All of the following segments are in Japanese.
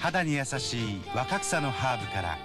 肌に優しい若草のハーブから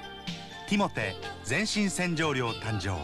ティモテ全身洗浄料誕生。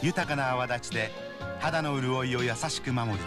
豊かな泡立ちで肌の潤いを優しく守り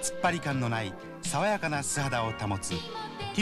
突っ張り感のない爽やかな素肌を保つテ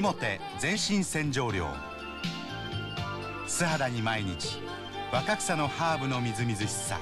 ィモテ全身洗浄料素肌に毎日若草のハーブのみずみずしさ。